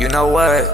You know what?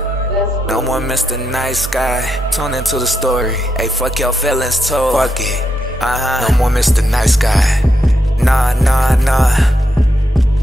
No more Mr. Nice Guy. Tune into the story. Hey, fuck your feelings too. Fuck it. Uh huh. No more Mr. Nice Guy. Nah, nah, nah.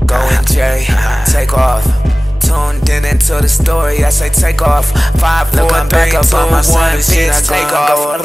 Go and J. Take off. Tuned in into the story. I say take off. Five, four, Looking three, back up two, on my one. Bitch, take off.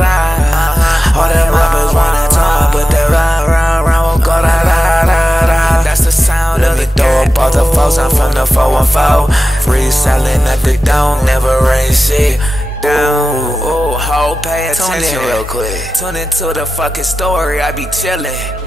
Never shit down. Oh, ho, pay attention real quick. Tune into the fucking story. I be chillin'.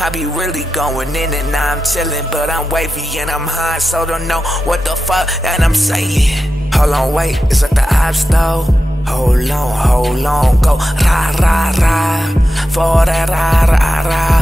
I be really going in and now I'm chillin', but I'm wavy and I'm high, so don't know what the fuck that I'm saying. Hold on, wait, is that the ops though? Hold on, hold on, go rah rah rah for that rah rah rah.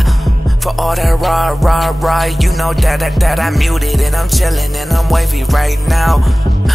For all that rah rah rah, you know that that, that I'm muted and I'm chillin' and I'm wavy right now.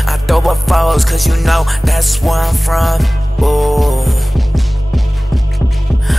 I throw up foes cause you know that's where I'm from. Ooh.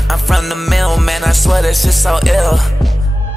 I'm from the mill, man. I swear this shit so ill.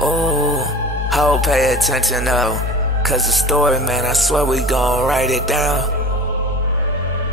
Ooh, ho, pay attention though. Cause the story, man, I swear we gon' write it down.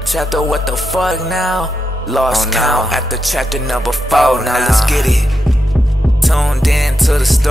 Chapter, what the fuck now? Lost Oh, count no. at the chapter number four. Oh, now no. let's get it.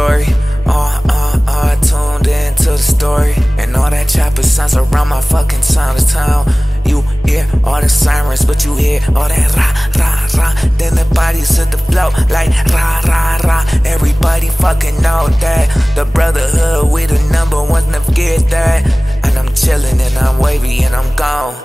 Story. Uh, uh, uh, tuned in to the story. And all that chopper sounds around my fucking sound of town. You hear all the sirens, but you hear all that rah, rah, rah. Then the bodies hit the flow like rah, rah, rah. Everybody fucking know that. The brotherhood, we the number ones, never forget that. And I'm chillin' and I'm wavy and I'm gone.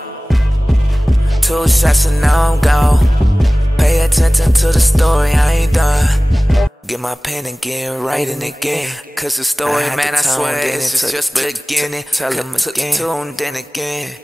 Two shots and now I'm gone. Pay attention to the story, I ain't done. Get my pen and get writing again. Cause the story, I man, I swear is just beginning. tell 'em T- again. Tuned in again.